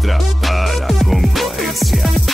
otra para con coherencia.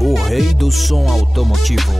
O rei do som automotivo.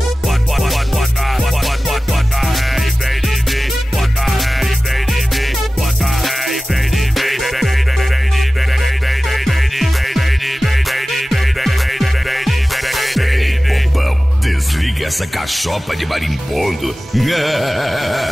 Desliga essa cachopa de marimbondo.